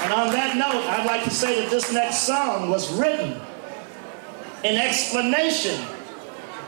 And on that note, I'd like to say that this next song was written in explanation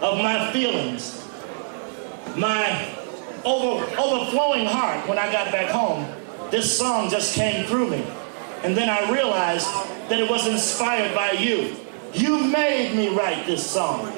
of my feelings, my over, overflowing heart when I got back home. This song just came through me. And then I realized that it was inspired by you. You made me write this song.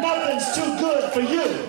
Nothing's too good for you.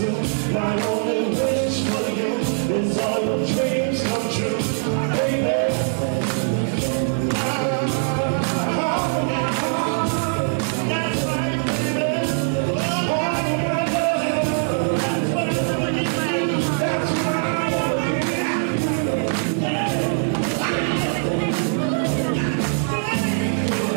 do. My only wish for you is all your dreams.